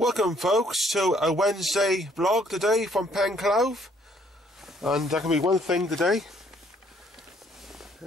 Welcome folks to a Wednesday vlog today from Penclawdd and there can be one thing today.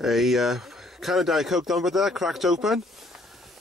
A uh, can of Diet Coke down there cracked open.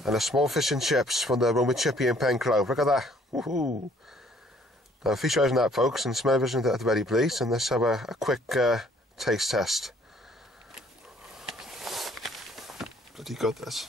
And a small fish and chips from the with Chippy in Penclawdd look at that. Woohoo! now fish eyes that folks and smell vision at the very please and let's have a, a quick uh, taste test. Bloody good this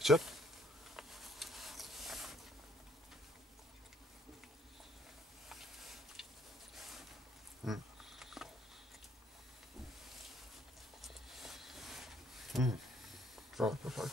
chip Mm. Oh, that's fine.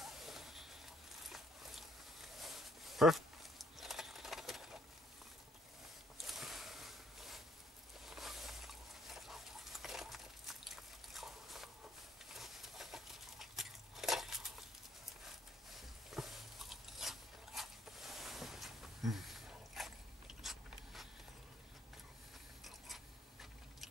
Huh?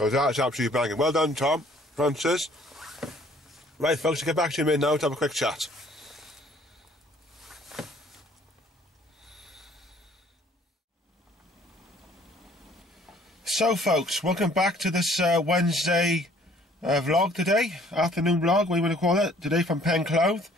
Oh, that's absolutely banging. Well done, Tom, Francis. Right, folks, to get back to you in a minute now to have a quick chat. So, folks, welcome back to this uh, Wednesday uh, vlog today, afternoon vlog, what you want to call it, today from Penclawdd.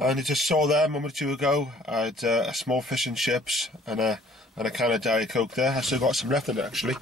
And I just saw there a moment or two ago, I had uh, a small fish and chips and a, and a can of Diet Coke there. I still got some left in it, actually.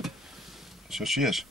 So she is.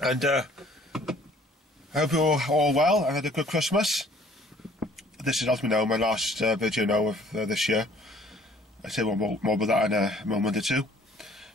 And uh, I hope you're all well. I had a good Christmas. This is ultimately now my last uh, video now of uh, this year. I'll say more, more about that in a moment or two.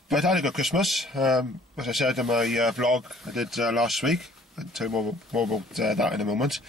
But I had a good Christmas. Um, as I said in my uh, vlog I did uh, last week. I'll tell you more, more about uh, that in a moment.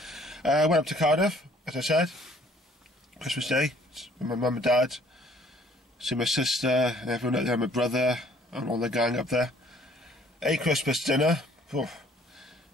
I uh, went up to Cardiff, as I said, Christmas Day, with my mum and dad. See my sister, and everyone up there, my brother, and all the gang up there. A Christmas dinner. Oh,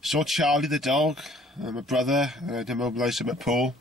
Saw Charlie the dog, and my brother, and I demobilised him at pool.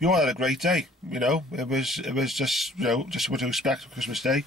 We all had a great day, you know. It was it was just you know just what to expect on Christmas Day.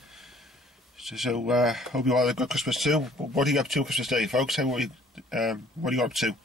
So, so uh, hope you all had a good Christmas too. What are you up to Christmas Day, folks? Hey, what are you, um, what are you up to?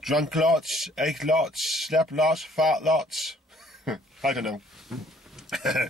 Drunk lots, ate lots, slept lots, fat lots. I don't know.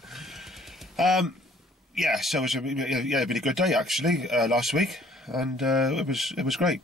um, yeah, so it was a yeah, a good day actually uh, last week, and uh, it was it was great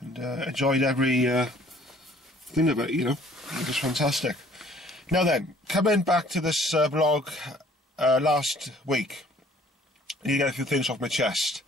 and uh, enjoyed every uh, thing of it, you know. It was fantastic. Now then, coming back to this uh, blog uh, last week, I need to get a few things off my chest.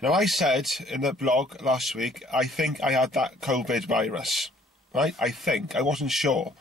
Now, I said in the blog last week, I think I had that COVID virus. Right? I think. I wasn't sure.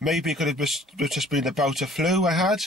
Maybe it could have just been about a flu I had.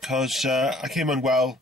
Because uh, I came unwell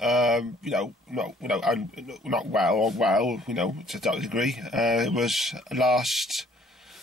um, you know, not you know, and not well or well, you know, to that degree. Uh, it was last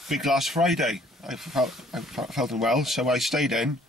week, last Friday. I felt I felt unwell, so I stayed in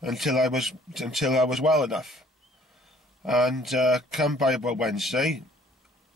until I was until I was well enough. And uh, come by about Wednesday,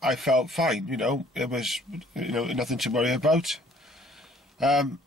I felt fine. You know, it was you know nothing to worry about. Um,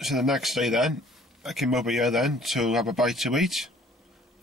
so the next day, then I came over here then to have a bite to eat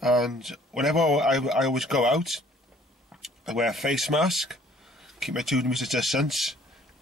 and whenever I, I always go out, I wear a face mask, keep my two meters distance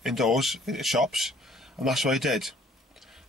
indoors in shops, and that's what I did.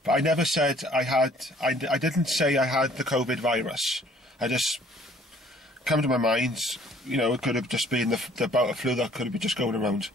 But I never said I had. I, I didn't say I had the COVID virus. I just come to my mind. You know, it could have just been the, the bout of flu that could have been just going around.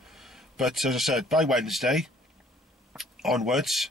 But as I said, by Wednesday onwards,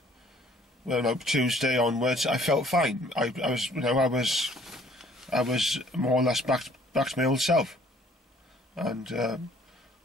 well, no, Tuesday onwards, I felt fine. I, I was, you know, I was I was more or less back back to my old self. And um,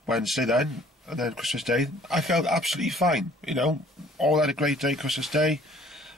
Wednesday then, and then Christmas Day, I felt absolutely fine. You know, all had a great day Christmas Day,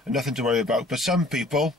and nothing to worry about. But some people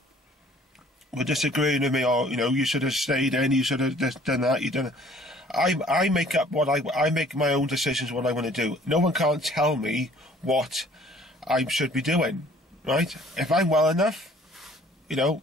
were disagreeing with me, or you know, you should have stayed in, you should have done that, you done. I I make up what I I make my own decisions what I want to do. No one can't tell me what I should be doing, right? If I'm well enough, you know,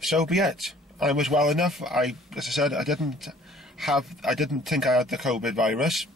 so be it. I was well enough. I, as I said, I didn't have, I didn't think I had the COVID virus,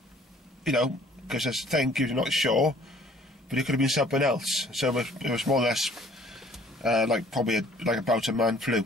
you know, because I think you're not sure, but it could have been something else. So it was, it was more or less uh, like probably a, like about a man flu.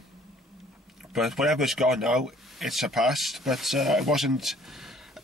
But whatever's gone now, it's past. But uh, I wasn't,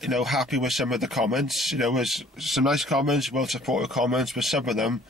you know, happy with some of the comments. You know, was some nice comments, well supported comments, but some of them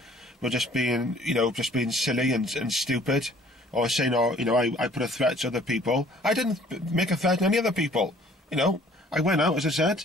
were just being, you know, just being silly and, and stupid or saying, "Oh, you know, I, I put a threat to other people." I didn't make a threat to any other people. You know, I went out as I said.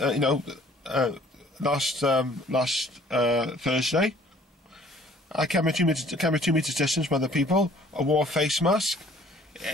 Uh, you know, uh, last um, last uh, Thursday. I came two meters, came two meters distance from other people. I wore a face mask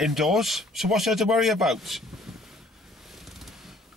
indoors. So what's there to worry about?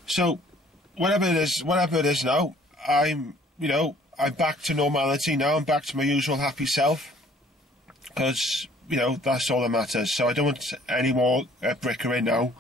So, whatever it is, whatever it is now, I'm, you know, I'm back to normality now. I'm back to my usual happy self. Because, you know, that's all that matters. So I don't want any more uh, brickering now.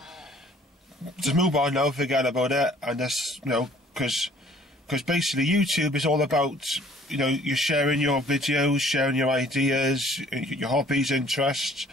Just move on now, forget about it, and just, you know, because because basically YouTube is all about you know you're sharing your videos, sharing your ideas, your hobbies, interests,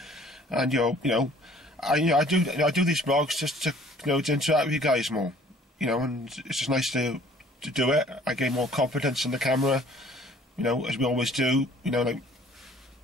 and your you know I you know I do I do these blogs just to you know to interact with you guys more, you know, and it's just nice to to do it. I gain more confidence in the camera, you know, as we always do, you know, like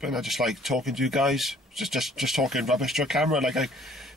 and I just like talking to you guys, just just just talking rubbish to a camera like I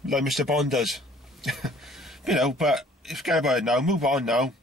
like Mr Bond does, you know. But forget about it now. Move on now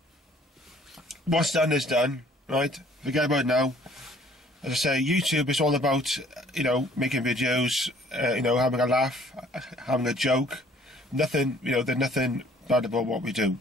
what's done is done, right? Forget about it now. As I say, YouTube is all about, you know, making videos, uh, you know, having a laugh, having a joke. Nothing, you know, there's nothing bad about what we do.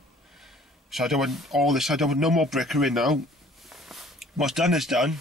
So I don't want all this, I don't want no more brickery now. What's done is done.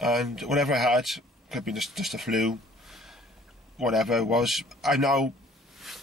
And whatever I had, could be just, just a flu, whatever it was, I'm now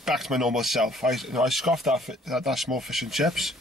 back to my normal self. I, you know, I scoffed that, that, that small fish and chips.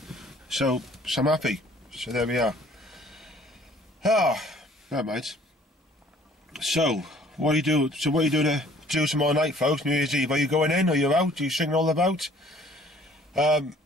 So, so I'm happy. So there we are. Ah, never mind. So, what are you do? So what are you doing to do tomorrow night, folks? New Year's Eve. Are you going in? Or are you out? Are you singing all about? Um,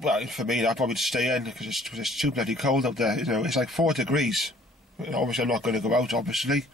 well, for me, I'd probably stay in because it's, it's too bloody cold out there. You know, it's like four degrees. Obviously, I'm not going to go out. Obviously,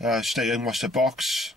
uh, stay in, watch the box.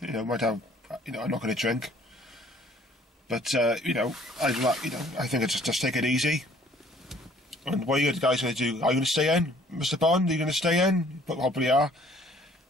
You know, might have. You know, I'm not going to drink. But uh, you know, I like, you know, I think it's just, just take it easy. And what are you guys going to do? Are you going to stay in, Mr. Bond? Are you going to stay in? But probably are.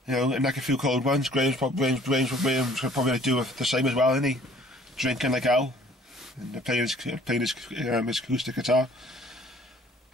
You know, and like a few cold ones. Graham's, Graham's, Graham's, Graham's probably going to do the same as well, isn't he? Drinking like hell. And playing his, playing his, um, his acoustic guitar.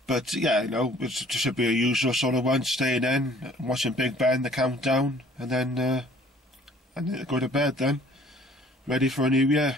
But yeah, you know, it should be a usual sort of one, staying in, watching Big Ben, the countdown, and then uh, and then go to bed then. Ready for a new year.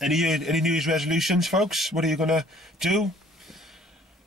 Any any New Year's resolutions, folks? What are you gonna do?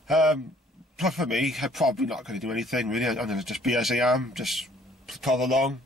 Um, for me, I'm probably not going to do anything really. I'm going to just be as I am, just plod along,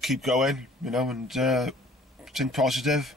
keep going, you know, and uh, think positive,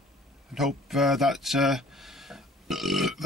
and hope uh, that uh,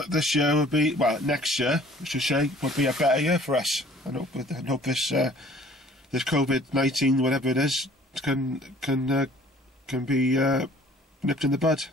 this year will be well, next year, I should say, will be a better year for us. I hope, I hope this uh, this COVID nineteen, whatever it is, can can uh, can be uh, nipped in the bud,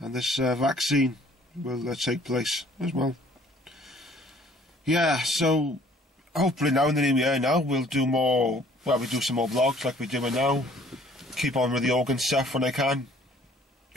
and this vaccine will take place as well yeah, so hopefully now in the new year now we'll do more. Well, we do some more vlogs like we're doing now. Keep on with the organ stuff when I can,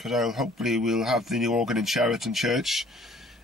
because I'll hopefully we'll have the new organ in Cheriton Church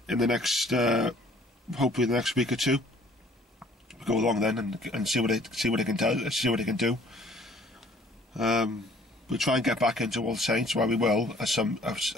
in the next, uh, hopefully the next week or two. We'll go along then and and see what it see what it can tell, see what it can do. Um, we'll try and get back into All Saints, where we will at some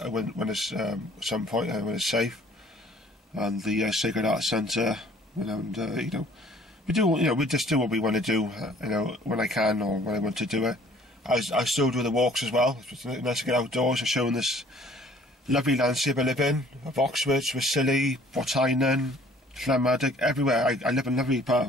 when when it's um, some point uh, when it's safe, and the uh, Sacred Heart Centre you know, and uh, you know, we do, you know, we just do what we want to do, uh, you know, when I can or when I want to do it. I, I still do the walks as well. It's nice to get outdoors and showing this lovely landscape I live in of Oxford, Scilly, Port Eynon, Llanmadog, everywhere. I, I live in a lovely part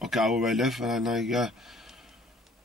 of Gower where I live, and I uh,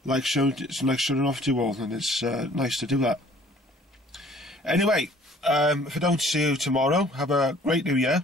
like showing it's like showing off to all, and it's uh, nice to do that. Anyway, um, if I don't see you tomorrow, have a great New Year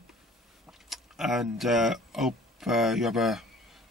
and uh, hope uh, you have a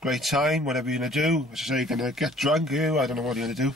great time, whatever you're going to do. As I say, you're going to get drunk, you? I don't know what you're going to do.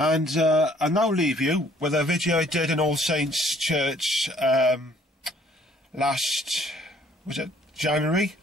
And uh, I'll now leave you with a video I did in All Saints Church um, last, was it January,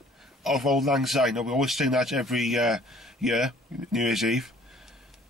of Auld Lang Syne. We always sing that every uh, year, New Year's Eve.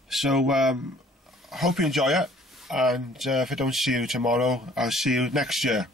So, um, hope you enjoy it. And uh, if I don't see you tomorrow, I'll see you next year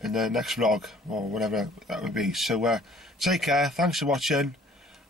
in the next vlog or whatever that would be. So uh, take care. Thanks for watching.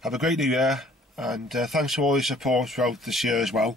Have a great new year, and uh, thanks for all your support throughout this year as well.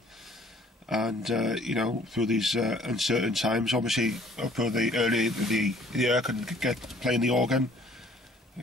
And uh, you know, through these uh, uncertain times, obviously, up the early the, the year, I couldn't get playing the organ,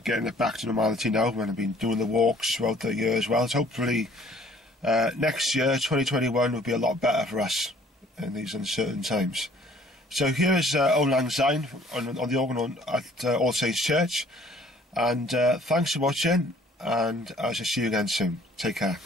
getting it back to normality now. When I've been doing the walks throughout the year as well. So hopefully, uh, next year, 2021, will be a lot better for us in these uncertain times. So here is uh, Auld Lang Syne on, on the organ at uh, All Saints Church. And uh, thanks for watching, and I shall see you again soon. Take care.